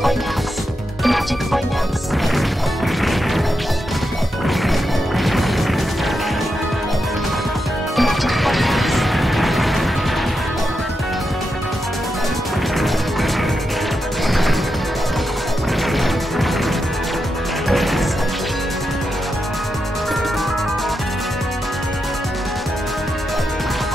Coin. The magic coin house.